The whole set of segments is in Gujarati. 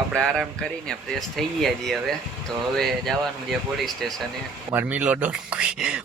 આપણે આરામ કરીને ફ્રેશ થઈ ગયા છીએ હવે. તો હવે જવાનું છે પોલીસ સ્ટેશને માર મિલો ડોન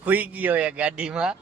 હોઈ ગયો એ ગાડીમાં.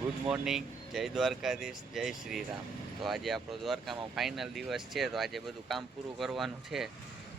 ગુડ મોર્નિંગ જય દ્વારકાધીશ, જય શ્રી રામ તો આજે આપણો દ્વારકામાં ફાઇનલ દિવસ છે, તો આજે બધું કામ પૂરું કરવાનું છે.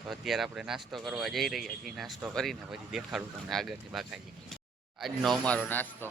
તો અત્યારે આપણે નાસ્તો કરવા જઈ રહ્યા છીએ. નાસ્તો કરીને પછી દેખાડું તમને આગળથી બાકાજી. આજનો અમારો નાસ્તો.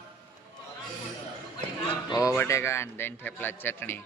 પૌવા બટેકા અને દહીં થેપલા ચટણી.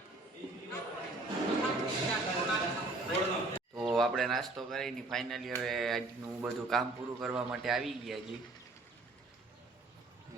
તો આપણે નાસ્તો કરીને ફાઇનલી હવે આજનું બધું કામ પૂરું કરવા માટે આવી ગયા છીએ.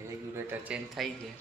રેગ્યુલેટર ચેન્જ થાય છે.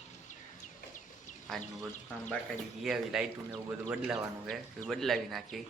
આજનું બધું કામ બાકાજી ગયા આવી લાઇટું ને એવું બધું બદલાવાનું છે. બદલાવી નાખી.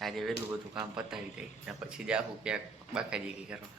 આજે વહેલું બધું કામ પતાવી દઈ. પછી જાહું ક્યાંક બાકાજી કરવા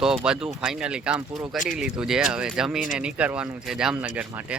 તો બધું ફાઇનલી કામ પૂરું કરી લીધું છે. હવે જમીને નીકળવાનું છે જામનગર માટે.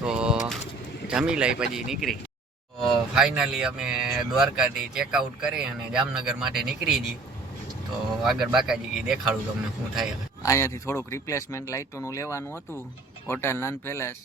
તો જમી લઈ પછી નીકળી. તો ફાઇનલી અમે દ્વારકાથી ચેકઆઉટ કરી અને જામનગર માટે નીકળી જઈ તો આગળ બાકાજી દેખાડું તમને શું થાય હવે. અહીંયાથી થોડુંક રિપ્લેસમેન્ટ લાઇટોનું લેવાનું હતું. હોટલ નન પેલેસ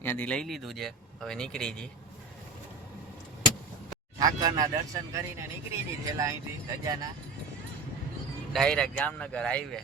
ત્યાંથી લઈ લીધું છે. હવે નીકળી જઈ ઠાકરના દર્શન કરીને નીકળી જઈ પેલા અહીંથી સજાના ડાયરેક્ટ જામનગર હાઈવે.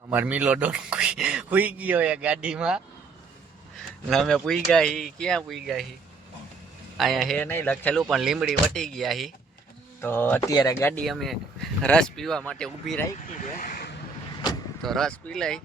અમાર મિલો ડોન હુઈ ગયો એ ગાડીમાં. ને અમે પૂઈ ગયા હી, ક્યાં પૂઈ ગયા હી? અહીંયા હે નહીં લખેલું, પણ લીમડી વટી ગયા હી. તો અત્યારે ગાડી અમે રસ પીવા માટે ઊભી રાખી છે. તો રસ પી લઈ.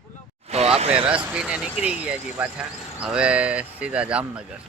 તો આપણે રસ પીને નીકળી ગયા છીએ પાછા. હવે સીધા જામનગર.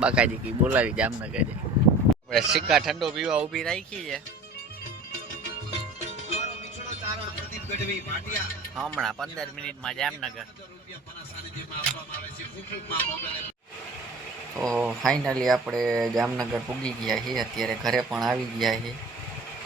બાકાજી કી બોલાવી જામનગર. આપણે સિક્કા ઠંડો પીવા ઊભી રાખી છે. હમણાં પંદર મિનિટમાં જામનગર. તો ફાઇનલી આપણે જામનગર પૂગી ગયા છીએ. અત્યારે ઘરે પણ આવી ગયા છીએ.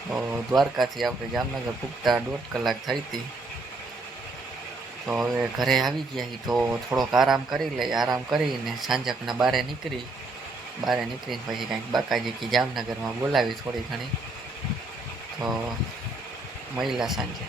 તો દ્વારકાથી આપણે જામનગર પૂગતા દોઢ કલાક થઈ હતી. તો હવે ઘરે આવી ગયા છીએ. તો થોડોક આરામ કરી લઈએ. આરામ કરીને સાંજકના બારે નીકળી. બારે નીકળીને પછી કાંઈક બાકાજી કે જામનગરમાં બોલાવી થોડી ઘણી. તો મહિલા સાંજે.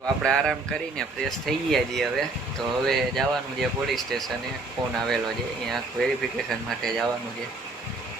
આપણે આરામ કરીને ફ્રેશ થઈ ગયા છીએ હવે. તો હવે જવાનું છે પોલીસ સ્ટેશને ફોન આવેલો છે. અહીંયા વેરિફિકેશન માટે જવાનું છે.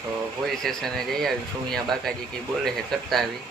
તો પોલીસ સ્ટેશને જઈ આવ્યું શું અહીંયા બાકાજી કંઈ બોલે છે કરતા આવી.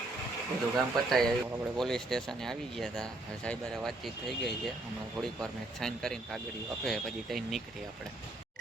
બધું કામ પતાવી આવ્યું. આપણે પોલીસ સ્ટેશને આવી ગયા હતા. હવે વાતચીત થઈ ગઈ છે. હમણાં થોડીક વાર મેં સાઇન કરીને કાગળીઓ આપે, પછી કંઈ નીકળી આપણે.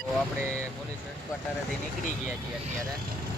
તો આપણે પોલીસ હેડક્વાર્ટરેથી નીકળી ગયા છીએ અત્યારે.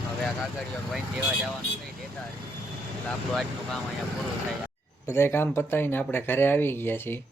હવે આ કાગળિયો વાઈન દેવા જવાનું નહીં દેતા એટલે આપણું આજનું કામ અહીંયા પૂરું થાય. બધા કામ પતાવીને આપણે ઘરે આવી ગયા છીએ.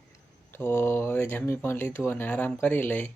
તો હવે જમી પણ લીધું અને આરામ કરી લઈ.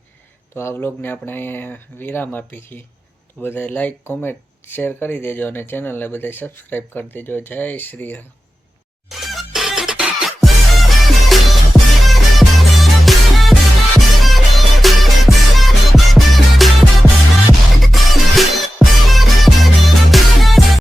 તો આ વ્લોગને આપણે અહીંયા વિરામ આપી છીએ. તો બધાય લાઈક કોમેન્ટ શેર કરી દેજો અને ચેનલને બધાય સબસ્ક્રાઈબ કરી દેજો. જય શ્રી રામ.